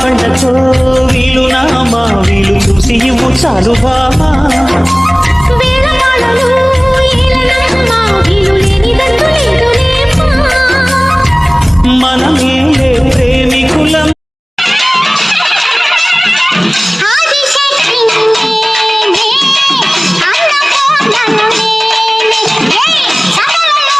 పండతో వీలు నా మా వీలు చూసి ఇవ్వు చాలు బామా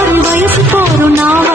வரும் வயசு போரும் நாவ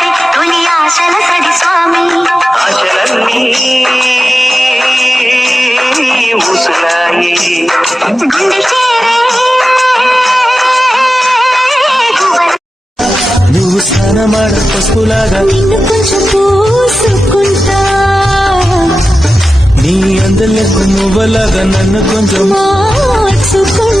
就算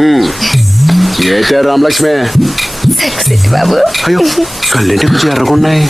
ఏ రామలక్ష్మి? సెక్సెట్ బాబు. అయ్యో కళ్ళేంటి కొంచెం ఎర్రగున్నాయి?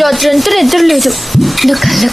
రాత్రంతా నిద్ర లేదు. నువ్వు కళ్ళకి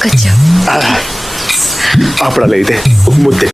అప్పుడు అలా. అయితే ముద్దే.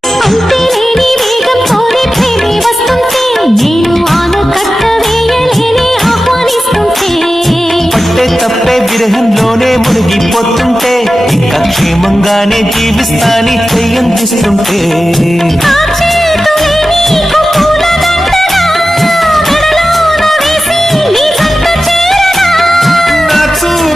తప్పే మునిగిపోతుంటే ఇక క్షేమంగానే జీవిస్తాని చెయ్యందిస్తుంటే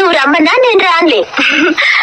నువ్వు రమ్మన్నా నేను రానులే.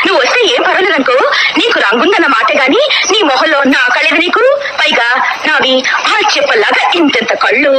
నువ్వు వస్తే ఏం పర్వాలేదనుకో నీకు రంగుందన్న మాట గాని నీ మొహంలో నా కళ్ళేది నీకు? పైగా నావి ఆ చెప్పలాగా ఇంతెంత కళ్ళు.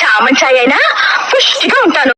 చామంచాయైనా పుష్టిగా ఉంటాను.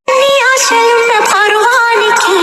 పర్వానికి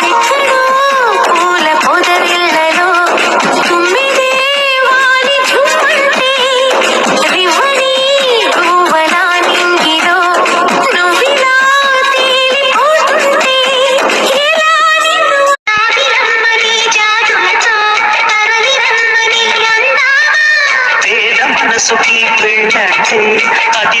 Chị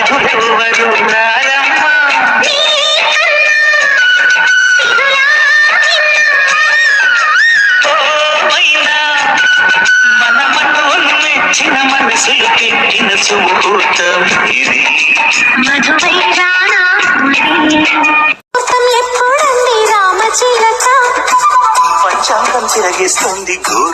了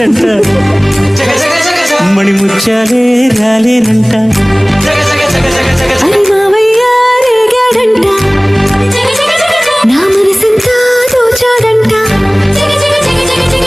రాలేదంట మణిముత్యాలే రాలేనంట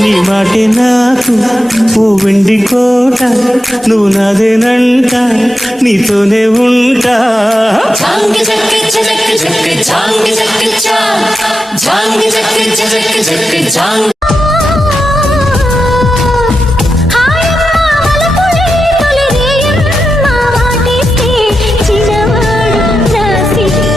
నీ మాటే నాకు ఓ వెండి కోట నువ్వు నాదేనంట నీతోనే ఉంటా.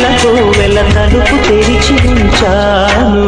కళ్ళతో వెళ్ళ తలుపు తెరిచి ఉంచాను.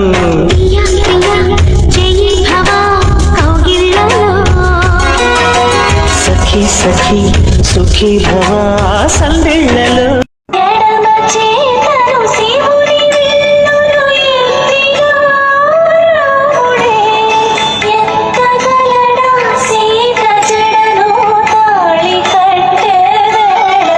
సఖీ సఖీ సుఖీ భవా సందే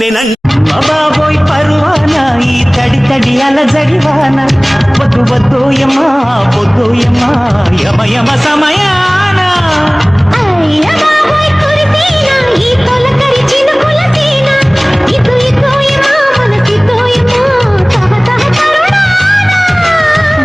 నేనంటే బాబోయ్ పరువాన? ఈ తడి తడి అలజడివాన? వద్దు వద్దోయమ్మా వద్దోయమ్మా యమయమ సమయాన?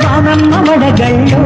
వానమ్మ వడగళ్ళు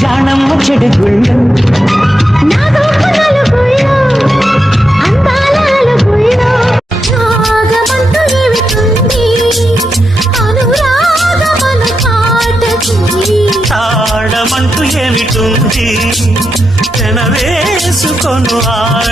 జానమ్మ చెడుగుళ్ళు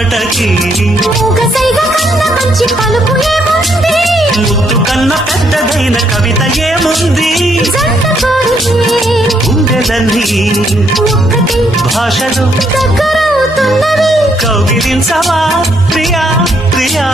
మాటకి ముద్దు కన్న పెద్దదైన కవిత ఏముంది? గుండెలన్నీ భాషలు కౌగిలించవా? ప్రియా ప్రియా.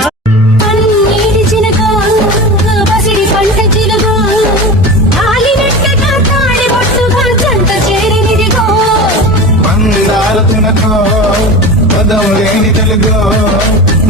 తెలుగు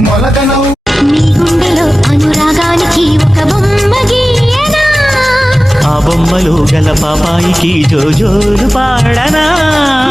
మొలకనవు నీ గుండెలో అనురాగానికి ఒక బొమ్మ గీయనా? ఆ బొమ్మలు గల పాపాయికి జోజోలు పాడనా?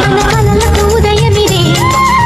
మన కలలకు ఉదయమిదే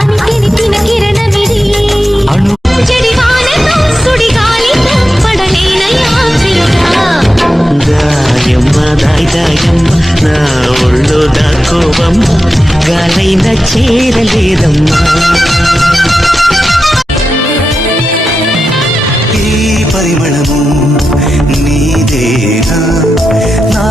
అని తెలిపిన కిరణమిది. అణు చెడి వానతో సుడి గాలితో పడలేనయ్యా చిలుకా దాయమ్మ దాయి దాయమ్మ నా ఒళ్ళు దాకోవమ్మ గాలైన చేరలేదమ్మా.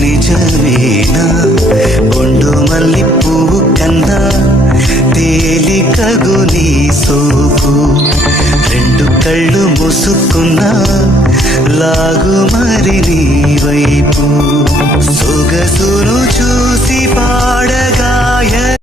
నిజమేనా? ఒండు మల్లి పువ్వు కన్నా తేలికగు నీ సోకు. రెండు కళ్ళు మూసుకున్నా లాగు మరి నీ వైపు. సొగసును చూసి పాడగాయ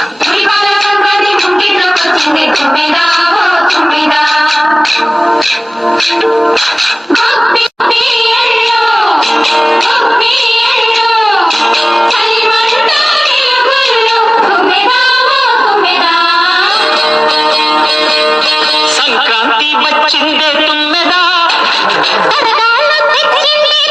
సంక్రాంతి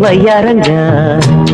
వయ్యారంగా.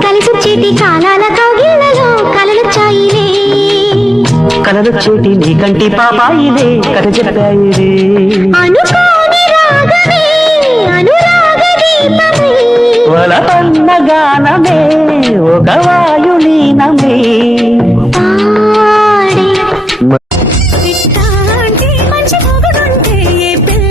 కలిసి చేతి కాలాల కౌగిళ్ళలో కలలు చాయిలే. కలలు చోటి నీ కంటి పాపాయిలే కథ చెప్పాయిలే. దీపమే. వలపన్న గానమే ఒక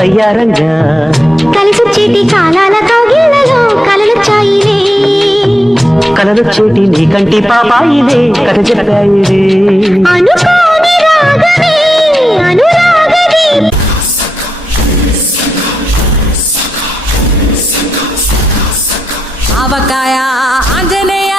వయ్యారంగా. కలిసి చేతి కాలాల కౌగిళ్ళలో కలలు చాయిలే. కలలు చోటి నీ కంటి పాపాయిలే కథ చెప్పాయిలే. అనుకోని రాగమే అనురాగ దీప ఆవకాయ ఆంజనేయ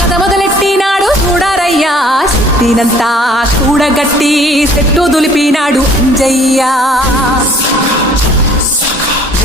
కథ మొదలెట్టినాడు చూడారయ్యా. శక్తినంతా కూడగట్టి చెట్టు దులిపినాడు అంజయ్యా.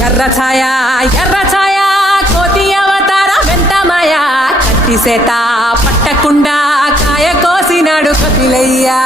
ఎర్ర ఛాయ ఎర్ర కోతి అవతార వెంటమాయ కత్తి సేత పట్టకుండా కాయ కోసినాడు కపిలయ్యా.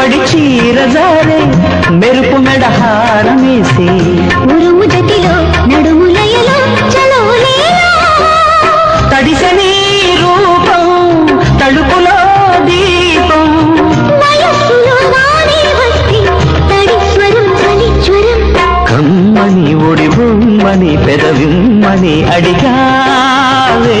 కమ్మని ఒడిబొమ్మని పెదవిమ్మని అడిగావే.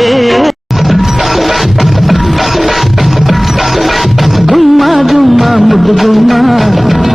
గుమ్మా గుమ్మా ముద్దు గుమ్మా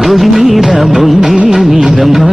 గుడి మీద బొంగి మీదమ్మా